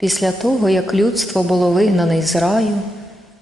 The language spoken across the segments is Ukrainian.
Після того, як людство було вигнане із раю,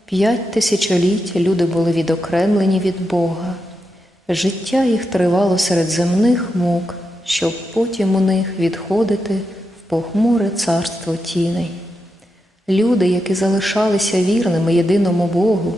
п'ять тисячоліть люди були відокремлені від Бога. Життя їх тривало серед земних мук, щоб потім у них відходити в похмуре царство тіней. Люди, які залишалися вірними єдиному Богу,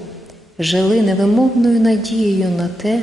жили невимовною надією на те,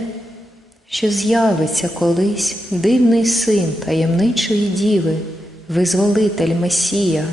що з'явиться колись дивний син таємничої діви, визволитель Месія,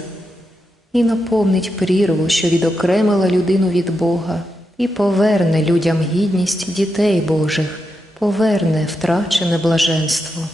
і наповнить прірву, що відокремила людину від Бога, і поверне людям гідність дітей Божих, поверне втрачене блаженство.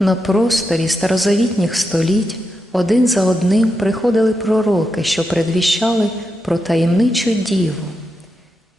На просторі старозавітніх століть один за одним приходили пророки, що предвіщали про таємничу діву,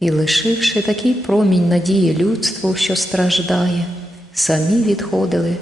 і, лишивши такий промінь надії людству, що страждає, самі відходили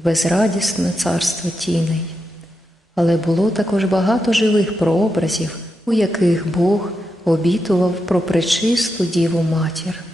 в безрадісне царство тіней. Але було також багато живих прообразів, у яких Бог обітував про пречисту Діву Матір.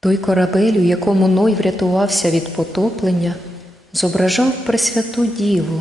Той корабель, у якому Ной врятувався від потоплення, зображав Пресвяту Діву.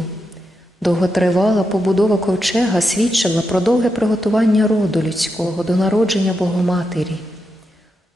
Довготривала побудова ковчега свідчила про довге приготування роду людського до народження Богоматері.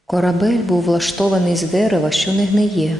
Корабель був влаштований з дерева, що не гниє,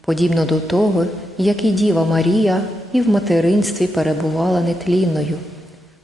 подібно до того, як і Діва Марія і в материнстві перебувала нетлінною,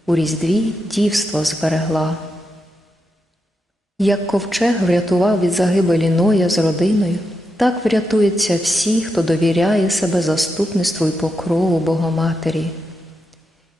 у різдві дівство зберегла. Як ковчег врятував від загибелі Ноя з родиною, так врятуються всі, хто довіряє себе заступництву і покрову Богоматері.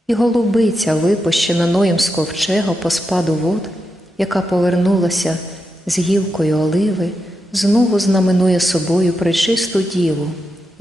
І голубиця, випущена Ноєм з ковчега по спаду вод, яка повернулася з гілкою оливи, знову знаменує собою пречисту діву,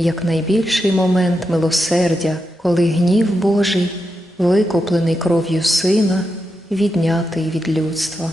як найбільший момент милосердя, коли гнів Божий, викуплений кров'ю сина, віднятий від людства.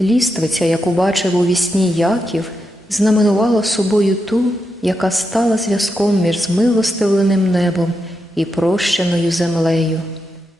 Ліствиця, яку бачив у вісні Яків, знаменувала собою ту, яка стала зв'язком між змилостивленим небом і прощеною землею,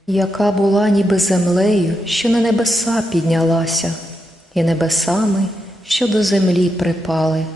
яка була ніби землею, що на небеса піднялася, і небесами, що до землі припали,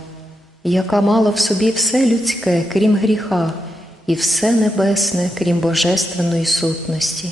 яка мала в собі все людське, крім гріха, і все небесне, крім божественної сутності,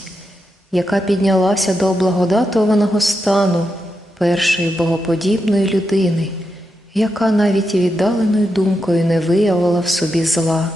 яка піднялася до облагодатованого стану першої богоподібної людини, яка навіть і віддаленою думкою не виявила в собі зла,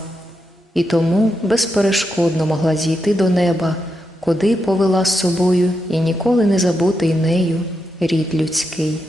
і тому безперешкодно могла зійти до неба, куди повела з собою і ніколи не забутий нею рід людський.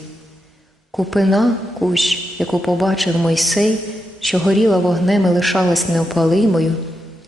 Купина, кущ, яку побачив Мойсей, що горіла вогнем і лишалась неопалимою,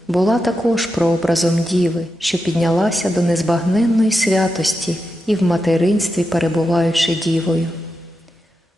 була також прообразом діви, що піднялася до незбагненної святості і в материнстві перебуваючи дівою.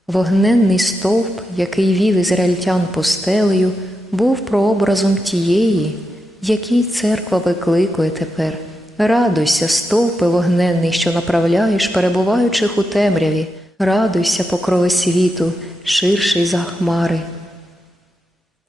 Вогненний стовп, який вів ізраїльтян постелею, був прообразом тієї, якій церква викликує тепер. Радуйся, стовпи вогненний, що направляєш, перебуваючих у темряві, радуйся, покрови світу, ширший за хмари.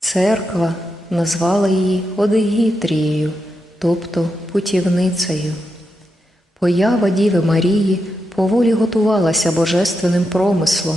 Церква назвала її Одегітрією, тобто путівницею. Поява Діви Марії поволі готувалася божественним промислом.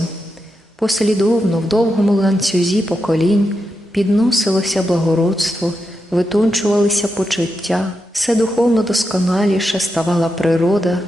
Послідовно в довгому ланцюзі поколінь підносилося благородство, витончувалися почуття, все духовно досконаліше ставала природа,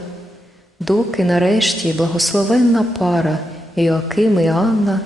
доки нарешті благословенна пара Йоаким і Анна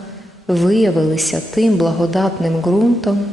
виявилися тим благодатним ґрунтом,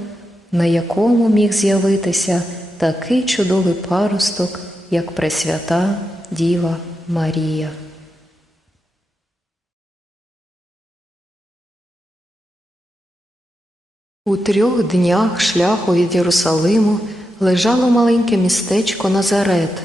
на якому міг з'явитися такий чудовий паросток, як Пресвята Діва Марія. У трьох днях шляху від Єрусалиму лежало маленьке містечко Назарет,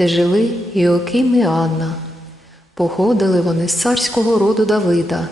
де жили Іоким і Анна. Походили вони з царського роду Давида,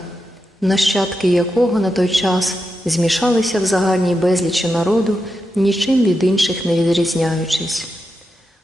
нащадки якого на той час змішалися в загальній безлічі народу, нічим від інших не відрізняючись.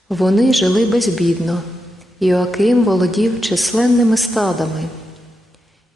Вони жили безбідно, Іоаким володів численними стадами.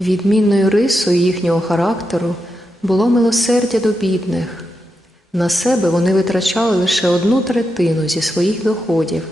Відмінною рисою їхнього характеру було милосердя до бідних. На себе вони витрачали лише одну третину зі своїх доходів,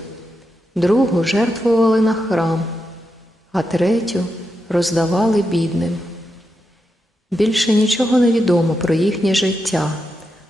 другу жертвували на храм, а третю роздавали бідним. Більше нічого не відомо про їхнє життя,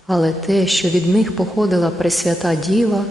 але те, що від них походила Пресвята Діва,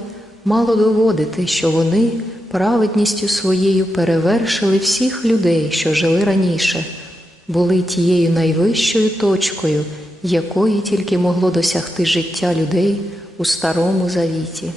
мало доводити, що вони праведністю своєю перевершили всіх людей, що жили раніше, були тією найвищою точкою, якої тільки могло досягти життя людей у Старому Завіті.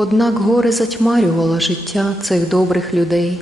Однак горе затьмарювало життя цих добрих людей.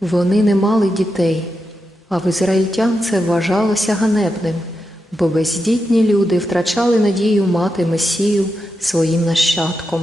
Вони не мали дітей, а в ізраїльтян це вважалося ганебним, бо бездітні люди втрачали надію мати Месію своїм нащадком.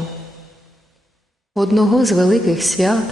Одного з великих свят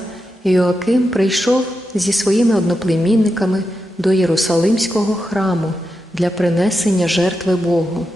Йоаким прийшов зі своїми одноплемінниками до Єрусалимського храму для принесення жертви Богу.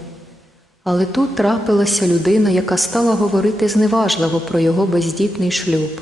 Але тут трапилася людина, яка стала говорити зневажливо про його бездітний шлюб.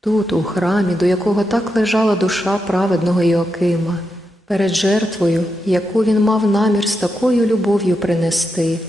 Тут, у храмі, до якого так лежала душа праведного Йоакима, перед жертвою, яку він мав намір з такою любов'ю принести,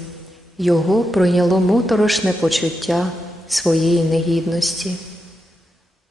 його пройняло моторошне почуття своєї негідності.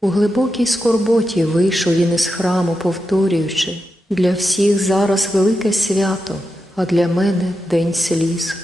У глибокій скорботі вийшов він із храму, повторюючи для всіх зараз велике свято, а для мене день сліз.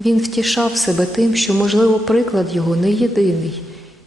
Він втішав себе тим, що, можливо, приклад його не єдиний,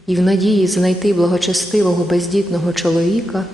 і в надії знайти благочестивого бездітного чоловіка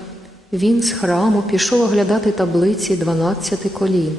він з храму пішов оглядати таблиці дванадцяти колін.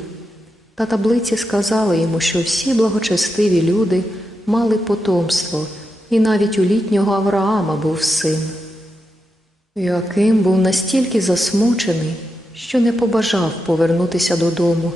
Та таблиці сказали йому, що всі благочестиві люди мали потомство, і навіть у літнього Авраама був син. Йоаким був настільки засмучений, що не побажав повернутися додому,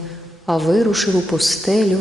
а вирушив у пустелю,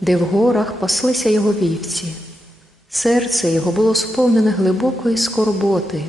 де в горах паслися його вівці. Серце його було сповнене глибокої скорботи.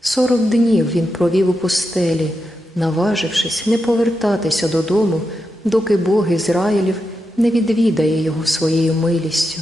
Сорок днів він провів у пустелі, наважившись не повертатися додому, доки Бог Ізраїлів не відвідає його своєю милістю.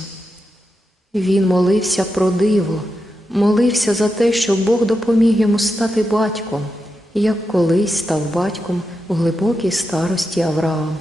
Він молився про диво, молився за те, щоб Бог допоміг йому стати батьком, як колись став батьком у глибокій старості Авраам.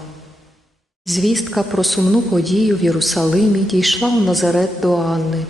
Звістка про сумну подію в Єрусалимі дійшла у Назарет до Анни.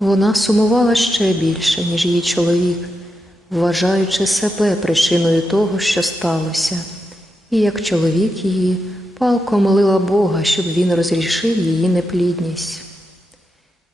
Вона сумувала ще більше, ніж її чоловік, вважаючи себе причиною того, що сталося, і як чоловік її палко молила Бога, щоб він розрішив її неплідність.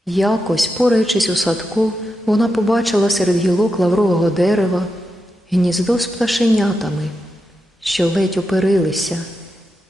Якось, пораючись у садку, вона побачила серед гілок лаврового дерева гніздо з пташенятами, що ледь оперилися,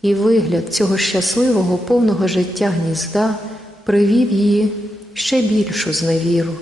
і вигляд цього щасливого повного життя гнізда привів її ще більшу зневіру.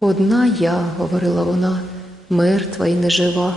Одна я, говорила вона, мертва і нежива.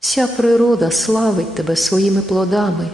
Вся природа славить тебе своїми плодами,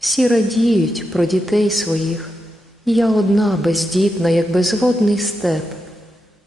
всі радіють про дітей своїх. Я одна бездітна, як безводний степ.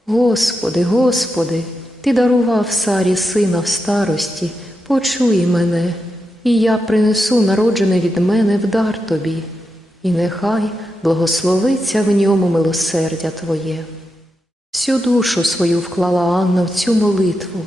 Господи, Господи, Ти дарував Сарі сина в старості, почуй мене, і я принесу народжене від мене в дар тобі, і нехай благословиться в ньому милосердя Твоє. Всю душу свою вклала Анна в цю молитву,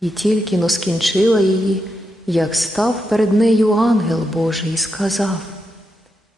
і тільки но скінчила її, як став перед нею ангел Божий і сказав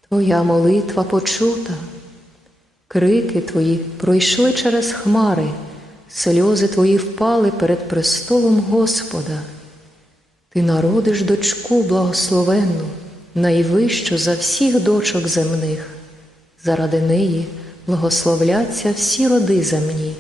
Твоя молитва почута, крики твої пройшли через хмари, сльози твої впали перед престолом Господа. Ти народиш дочку благословенну, найвищу за всіх дочок земних, заради неї благословляться всі роди земні.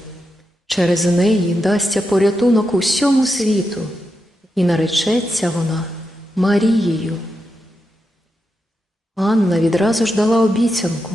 Через неї дасться порятунок усьому світу, і наречеться вона Марією. Анна відразу ж дала обіцянку,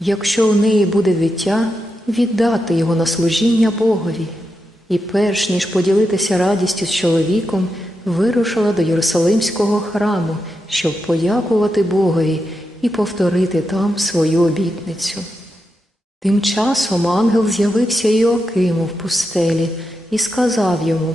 якщо у неї буде дитя, віддати його на служіння Богові, і перш ніж поділитися радістю з чоловіком, вирушила до Єрусалимського храму, щоб подякувати Богові і повторити там свою обітницю. Тим часом ангел з'явився Іоакиму в пустелі і сказав йому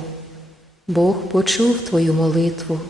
Бог почув твою молитву,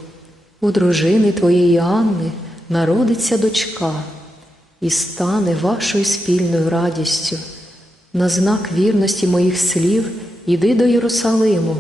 у дружини твоєї Анни народиться дочка і стане вашою спільною радістю. На знак вірності моїх слів іди до Єрусалиму.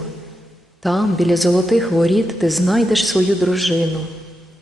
Там, біля золотих воріт, ти знайдеш свою дружину,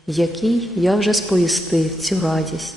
якій я вже сповістив цю радість.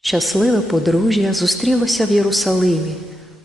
Щасливе подружжя зустрілося в Єрусалимі.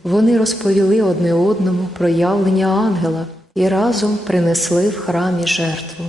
Вони розповіли одне одному про явлення ангела і разом принесли в храмі жертву.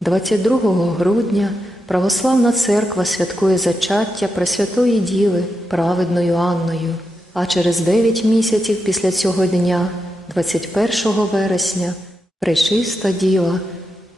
22 грудня Православна церква святкує зачаття Пресвятої Діви праведною Анною, а через дев'ять місяців після цього дня, 21 вересня, Пречиста Діва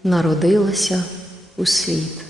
народилася у світ.